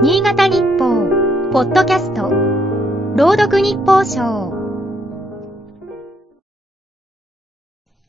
新潟日報、ポッドキャスト、朗読日報賞。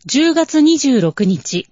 10月26日。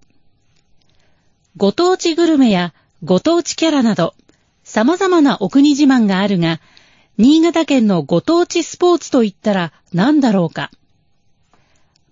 ご当地グルメやご当地キャラなど、様々なお国自慢があるが、新潟県のご当地スポーツといったら何だろうか。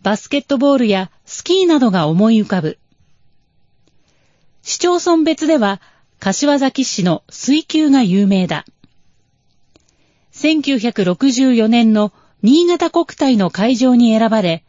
バスケットボールやスキーなどが思い浮かぶ。市町村別では、柏崎市の水球が有名だ。1964年の新潟国体の会場に選ばれ、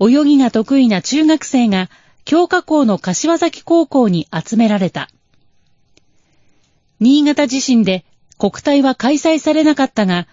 泳ぎが得意な中学生が強化校の柏崎高校に集められた。新潟地震で国体は開催されなかったが、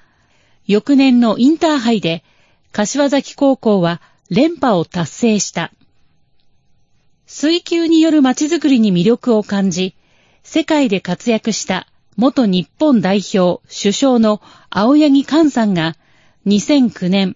翌年のインターハイで柏崎高校は連覇を達成した。水球による街づくりに魅力を感じ、世界で活躍した元日本代表首相の青柳寛さんが2009年、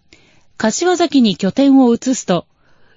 柏崎に拠点を移すと、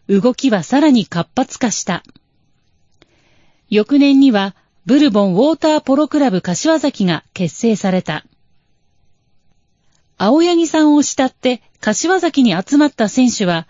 動きはさらに活発化した。翌年には、ブルボンウォーターポロクラブ柏崎が結成された。青柳さんを慕って柏崎に集まった選手は、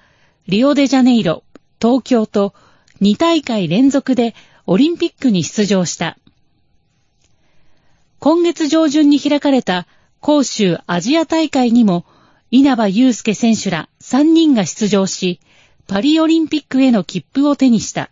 リオデジャネイロ、東京と2大会連続でオリンピックに出場した。今月上旬に開かれた広州アジア大会にも稲葉祐介選手ら3人が出場し、パリオリンピックへの切符を手にした。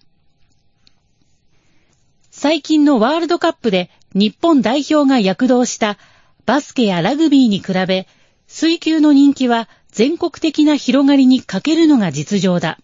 最近のワールドカップで日本代表が躍動したバスケやラグビーに比べ、水球の人気は全国的な広がりに欠けるのが実情だ。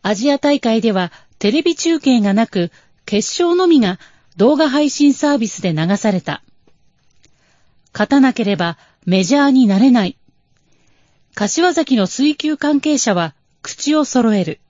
アジア大会ではテレビ中継がなく、決勝のみが動画配信サービスで流された。勝たなければメジャーになれない。柏崎の水球関係者は口を揃える。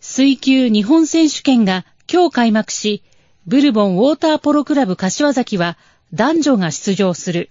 水球日本選手権が今日開幕し、ブルボンウォーターポロクラブ柏崎は男女が出場する。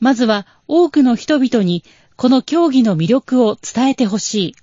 まずは多くの人々にこの競技の魅力を伝えてほしい。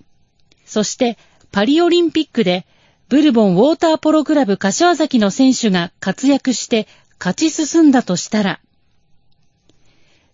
そしてパリオリンピックでブルボンウォーターポロクラブ柏崎の選手が活躍して勝ち進んだとしたら、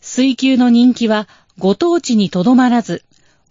水球の人気はご当地にとどまらず、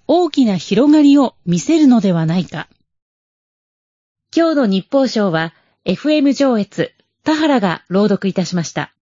大きな広がりを見せるのではないか。今日の日報賞は FM 上越田原が朗読いたしました。